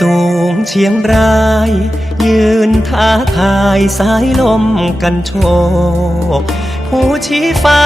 สูงเชียงราย ยืนท้าทายสายลมกันโชกผู้ชี้ฟ้า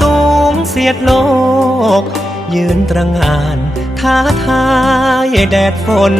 สูงเสียดโลก ยืนตระงานท้าทายแดดฝน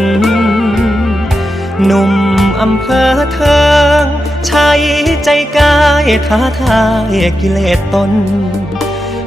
หนุ่มอำเภอเทิงใช้ใจกายท้าทายกิเลสตน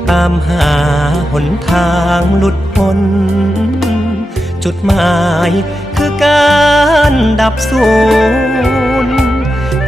ตามหาหนทางหลุดพ้น จุดหมายคือการดับสูญ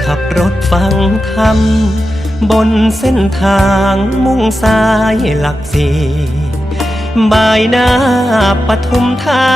ขับรถฟังธรรม บนเส้นทางมุ่งซ้ายหลักสี่บายหน้าปทุมธา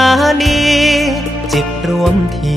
นี จิตรวมที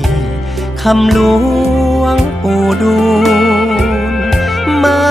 คำหลวงปู่ดูลไม่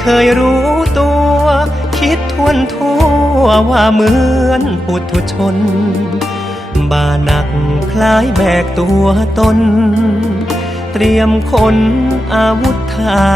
เคยรู้ตัว คิดทวนทั่วว่าเหมือนปุถุชน บาหนักคล้ายแบกตัวตน เตรียมคนอาวุธทา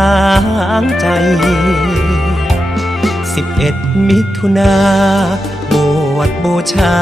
งใจ11มิถุนาบวชบูชา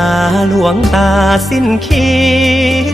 หลวงตาสิ้นคิ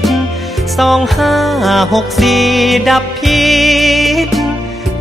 ดสองห้าหกสี่ดับพิษ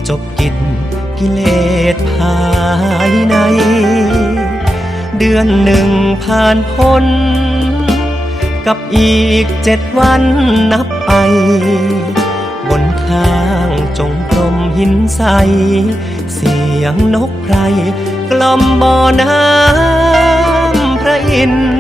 จบกิจกิเลสภายใน เดือนหนึ่งผ่านพ้น กับอีกเจ็ดวันนับไป บนทางจงกรมหินใส เสียงนกไพรกล่อมบ่อน้ำพระอินทร์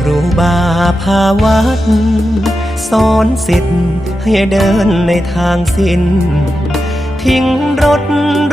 ครูบาพาวัดสอนสิทธิ์ให้เดินในทางสิ้น ทิ้งรถ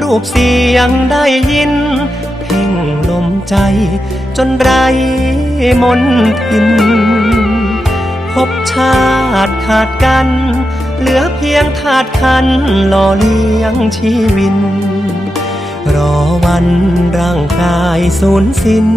รูปเสียงได้ยิน เพ่งลมใจจนไรมนทิน พบชาติขาดกัน เหลือเพียงธาตุขันหล่อเลี้ยงชีวิน รอวันร่างกายสูญสิ้น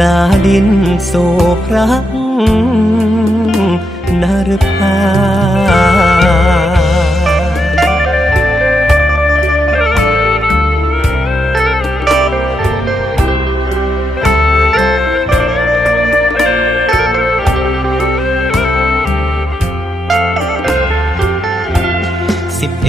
ลาดินสู่พระนรพา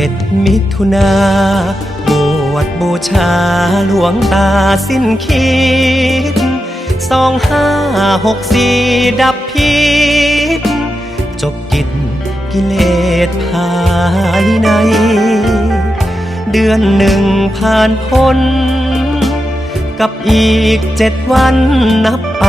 11มิถุนาบวชบูชาหลวงตาสิ้นคิดสองห้าหกสี่ดับพิษจบกิจกิเลสภายใน เดือนหนึ่งผ่านพ้น กับอีกเจ็ดวันนับไป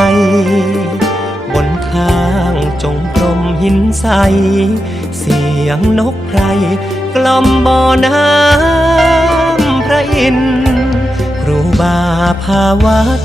บนทาง จงกรมหินใส เสียงนกไพรกล่อมบ่อน้ำพระอินทร์ครูบาพาวัด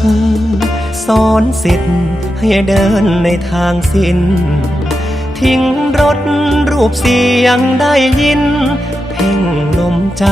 สอนสิทธิ์ให้เดินในทางสิ้น ทิ้งรถรูปเสียงได้ยิน เพ่งลมใจ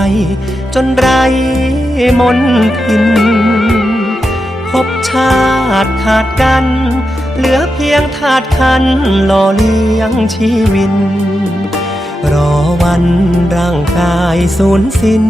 จนไรมนทิน พบชาติขาดกัน เหลือเพียงธาตุขันหล่อเลี้ยงชีวิน รอวันร่างกายสูญสิ้น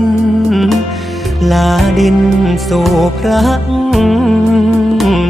ลาดินสู่พระ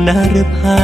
นรพา